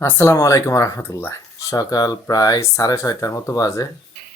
আসসালামু আলাইকুম রহমতুল্লাহ। সকাল প্রায় সাড়ে ছয়টার মতো বাজে,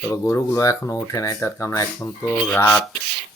তবে গরুগুলো এখনও উঠে নাই, তার কারণে এখন তো রাত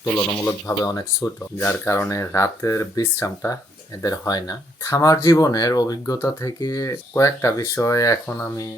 তুলনামূলকভাবে অনেক ছোট, যার কারণে রাতের বিশ্রামটা এদের হয় না। খামার জীবনের অভিজ্ঞতা থেকে কয়েকটা বিষয় এখন আমি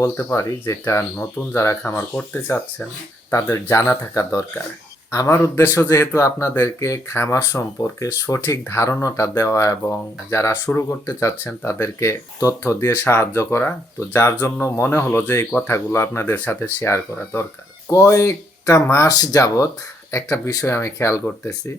বলতে পারি, যেটা নতুন যারা খামার করতে চাচ্ছেন, তাদের জানা থাকা দরকার। আমার উদ্দেশ্য যেহেতু আপনাদেরকে খামার সম্পর্কে সঠিক ধারণাটা দেওয়া এবং যারা শুরু করতে চাচ্ছেন তাদেরকে তথ্য দিয়ে সাহায্য করা, তো যার জন্য মনে হলো যে এই কথাগুলো আপনাদের সাথে শেয়ার করা দরকার। কয়েকটা মাস যাবত একটা বিষয় আমি খেয়াল করতেছি,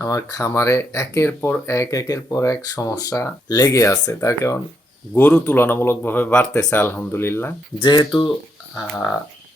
আমার খামারে একের পর এক, একের পর এক সমস্যা লেগে আছে। তার কারণ গরু তুলনামূলকভাবে বাড়তেছে, আলহামদুলিল্লাহ। যেহেতু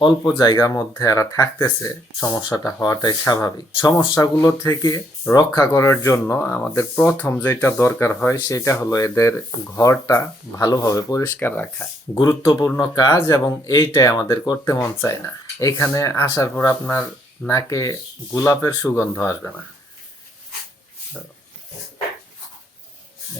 অল্প জায়গার মধ্যে এরা থাকতেছে, সমস্যাটা হওয়াটাই স্বাভাবিক। সমস্যাগুলো থেকে রক্ষা করার জন্য আমাদের প্রথম যেটা দরকার হয়, সেটা হলো এদের ঘরটা ভালোভাবে পরিষ্কার রাখা। গুরুত্বপূর্ণ কাজ এবং এইটাই আমাদের করতে মন চায় না। এখানে আসার পর আপনার নাকে গোলাপের সুগন্ধ আসবে না।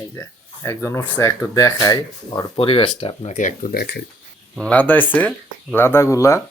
এই যে, একজন উঠছে, একটু দেখাই, ওর পরিবেশটা আপনাকে একটু দেখাই। লাদাইছে লাদাগুলা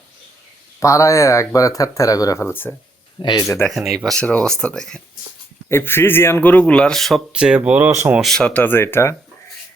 পাড়ায় একবারে থ্যারা করে ফেলছে। এই যে দেখেন এই পাশের অবস্থা দেখেন। এই ফ্রিজিয়ান গরুগুলার সবচেয়ে বড় সমস্যাটা যেটা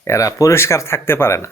এরা পরিষ্কার থাকতে পারে না।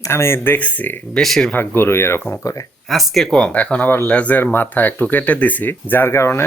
আমি দেখছি বেশিরভাগ গরু এরকম করে। আজকে কম এখন আবার লেজের মাথা একটু কেটে দিছি। যার কারণে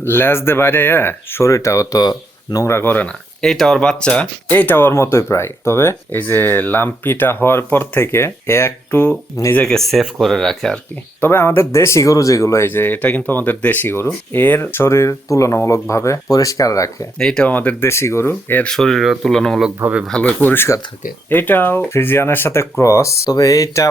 লেজ দিয়ে বাইরে আহ, শরীরটাও তো নোংরা করে না। এইটা ওর বাচ্চা। এইটা ওর মতোই প্রায়। তবে এই যে লাম্পিটা হওয়ার পর থেকে একটু নিজেকে সেফ করে রাখে আর কি তবে আমাদের দেশি গরু যেগুলো, এই যে এটা কিন্তু আমাদের দেশি গরু। এর শরীর তুলনামূলক ভাবে পরিষ্কার রাখে। এইটাও আমাদের দেশি গরু। এর শরীরও তুলনামূলক ভাবে ভালোই পরিষ্কার থাকে। এটাও ফ্রিজিয়ানের সাথে ক্রস তবে এইটা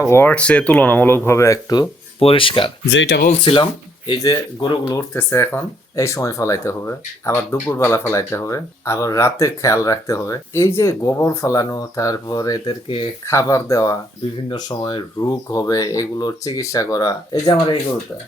ওয়ার্ডসে তুলনামূলক ভাবে একটু পরিষ্কার। যেটা বলছিলাম এই যে গরুগুলো উঠতেছে এখন, এই সময় ফলাইতে হবে, আবার দুপুরবেলা ফলাইতে হবে, আবার রাতে খেয়াল রাখতে হবে। এই যে গোবর ফলানো, তারপর এদেরকে খাবার দেওয়া, বিভিন্ন সময় রোগ হবে, এগুলোর চিকিৎসা করা, এই যে আমার এই গরুটা,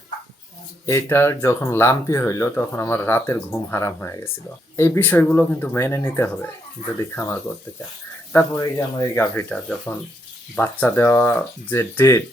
এইটার যখন লাম্পি হইল, তখন আমার রাতের ঘুম হারাম হয়ে গেছিল। এই বিষয়গুলো কিন্তু মেনে নিতে হবে, যদি খামার করতে চান। তারপরে এই যে আমার এই গাভীটা, যখন বাচ্চা দেওয়া যে ডেট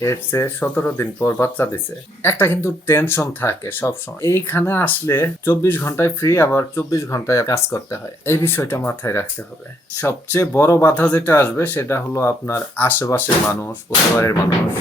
এর চেয়ে সতেরো দিন পর বাচ্চা দিছে। একটা কিন্তু টেনশন থাকে সবসময়। এইখানে আসলে চব্বিশ ঘন্টায় ফ্রি আবার চব্বিশ ঘন্টায় কাজ করতে হয়। এই বিষয়টা মাথায় রাখতে হবে। সবচেয়ে বড় বাধা যেটা আসবে, সেটা হলো আপনার আশেপাশের মানুষ, পরিবারের মানুষ।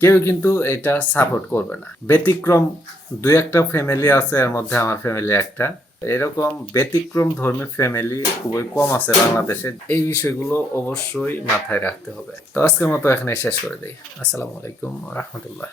কেউ কিন্তু এটা সাপোর্ট করবে না। ব্যতিক্রম দুই একটা ফ্যামিলি আছে, এর মধ্যে আমার ফ্যামিলি একটা। এরকম ব্যতিক্রম ধর্মী ফ্যামিলি খুবই কম আছে বাংলাদেশে। এই বিষয়গুলো অবশ্যই মাথায় রাখতে হবে। তো আজকের মতো এখানে শেষ করে দিই। আসসালামু আলাইকুম রহমতুল্লাহ।